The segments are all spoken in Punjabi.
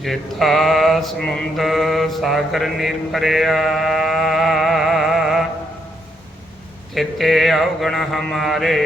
ਜੇਤਾ ਸਮੁੰਦ ਸਾਗਰ ਨੀਰ ਭਰਿਆ ਤਿਤੇ ਔਗਣ ਹਮਾਰੇ।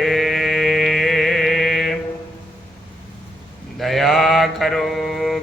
ਦਇਆ ਕਰੋ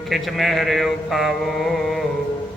ਕਿਛ ਮਹਿਰਿਓ ਪਾਵੋ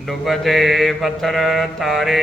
ਡੁੱਬਦੇ ਪੱਥਰ ਤਾਰੇ।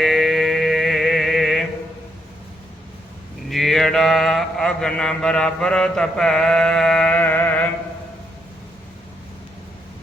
ਜਿਹੜਾ ਅਗਨ ਬਰਾਬਰ ਤਪੈ।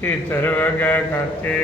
ਭੀਤਰ ਵਗੈ ਖਾਤੇ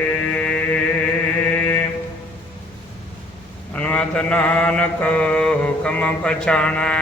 ਅਨਵਤ ਨਾਨਕ ਹੁਕਮ ਪਛਾਣੈ।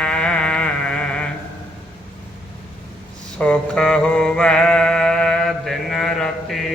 ਸੁਖ ਹੋਵੈ ਦਿਨ ਰਾਤੀ।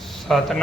ਸਤਨਾਮ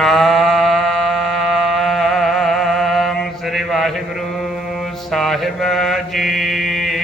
ਸ੍ਰੀ ਵਾਹਿਗੁਰੂ ਸਾਹਿਬ ਜੀ।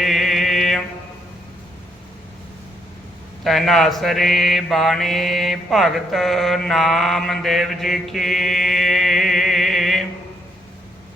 ਤਨਾਸਰੀ ਬਾਣੀ ਭਗਤ ਨਾਮਦੇਵ ਜੀ ਕੀ।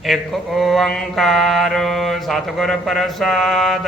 ਇੱਕ ਓੰਕਾਰ ਸਤਿਗੁਰ ਪ੍ਰਸਾਦ।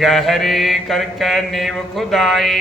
ਗਹਿਰੀ ਕਰਕੇ ਨੀਵ ਖੁਦਾਈ,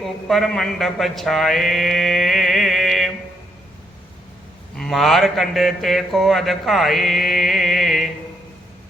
ਉੱਪਰ ਮੰਡਪ ਛਾਏ। ਮਾਰ ਕੰਡੇ ਤੇ ਕੋ ਅਧਕਾਈ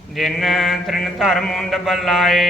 ਜਿਨ ਤ੍ਰਿਣ ਧਰਮ ਮੁੰਡ ਬਲਾਏ,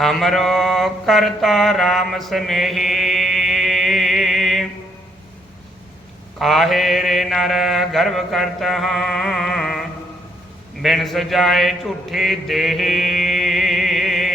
ਹਮਰੋ ਕਰਤਾ ਰਾਮ ਸਨੇਹੀ, ਕਾਹੇ ਰੇ ਨਰ ਗਰਭ ਕਰਤ ਹਾਂ, ਬਿਨ ਸਜਾਏ ਝੂਠੀ ਦੇਹੀ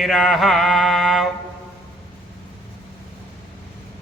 ਰਹਾਉ।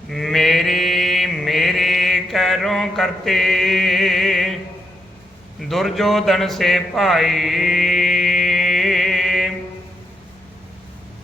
ਮੇਰੀ ਮੇਰੀ ਕਰੋ ਕਰਤੇ ਦੁਰਜੋਧਨ ਸੇ ਭਾਈ।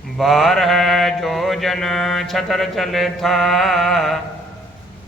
ਬਾਰ ਹੈ ਜੋ ਜਨ ਛਤਰ ਚਲੇ ਥਾ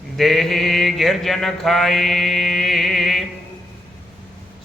ਦੇਹੀ ਗਿਰਜਨ ਖਾਈ।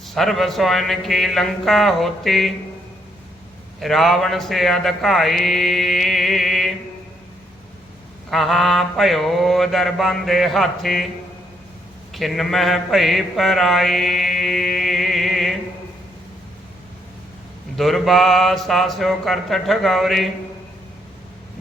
ਸਰਬ ਸੋਇਨ ਕੀ ਲੰਕਾ ਹੋਤੀ, ਰਾਵਣ ਸੇ ਅਧਕਾਈ। ਕਹਾ ਭਇਓ ਦਰਬੰਦੇ ਹਾਥੀ ਖਿਨ ਮਹਿ ਭਈ ਪਰਾਈ। ਦੁਰਬਾ ਸਾਸਿਓ ਕਰਤ ਠਗੌਰੀ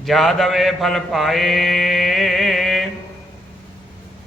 ਜਾਦਵੇ ਫਲ ਪਾਏ।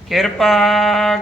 ਕਿਰਪਾ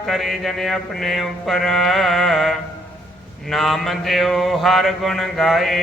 ਕਰੀ ਜਨ ਆਪਣੇ ਉੱਪਰ, ਨਾਮ ਦਿਓ ਹਰ ਗੁਣ ਗਾਏ।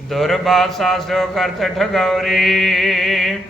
ਦੁਰਬਾ ਸੋ ਕਰਤ ਠਗੌਰੀ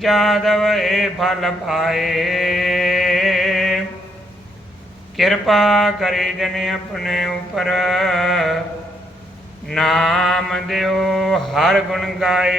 ਜਾਦਵ ਏ ਫਲ ਪਾਏ। ਕਿਰਪਾ ਕਰੀ ਜਨ ਆਪਣੇ ਉੱਪਰ। ਨਾਮ ਦਿਓ ਹਰ ਗੁਣ ਗਾਏ।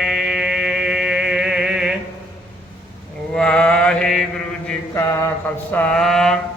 ਵਾਹਿਗੁਰੂ ਜੀ ਕਾ ਖਾਲਸਾ।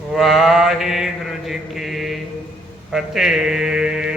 ਵਾਹਿਗੁਰੂ ਜੀ ਕੀ ਫਤਿਹ।